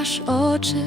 masz oczy,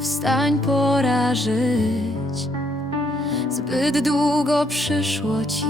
wstań pora żyć. Zbyt długo przyszło ci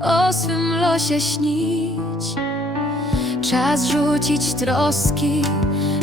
o swym losie śnić. Czas rzucić troski,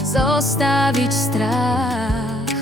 zostawić strach.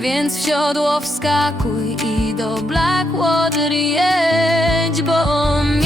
Więc w siodło wskakuj i do Blackwater jedź, bo miasto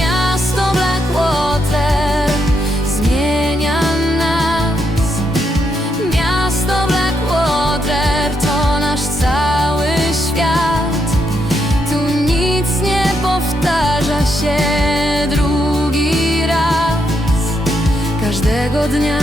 Dnia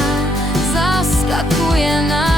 zaskakuje nas.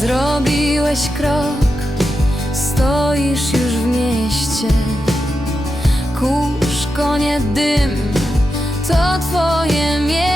Zrobiłeś krok, stoisz już w mieście. Kurz, konie, dym, to twoje miejsce.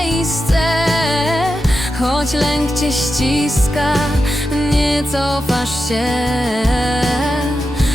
Lęk cię ściska, nie cofasz się,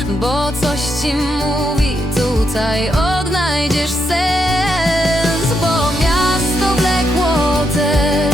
bo coś ci mówi, tutaj odnajdziesz sens, bo miasto Blackwater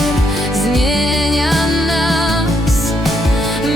zmienia nas.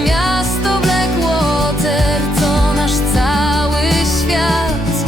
Miasto Blackwater to nasz cały świat.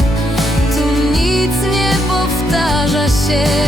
Tu nic nie powtarza się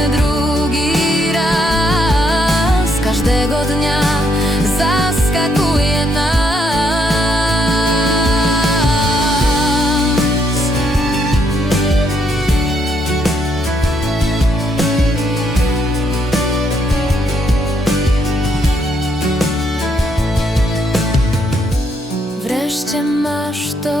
Wreszcie masz to,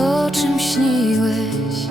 o czym śniłeś.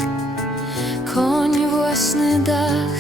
Koń, własny dach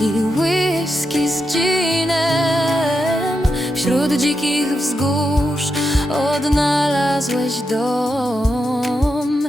i whisky z ginem. Wśród dzikich wzgórz odnalazłeś dom.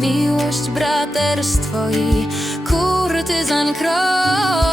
Miłość, braterstwo i kurtyzan krąg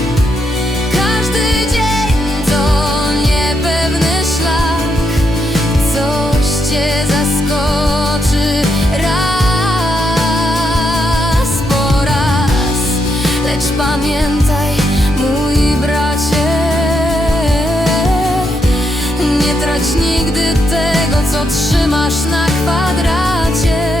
trzymasz na kwadracie.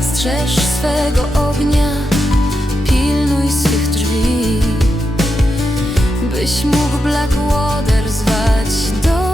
Strzeż swego ognia, pilnuj swych drzwi, byś mógł Blackwater zwać domem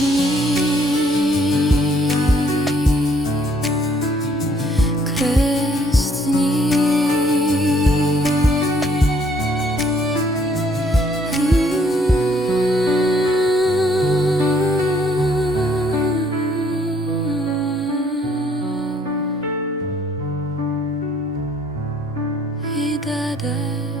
kadar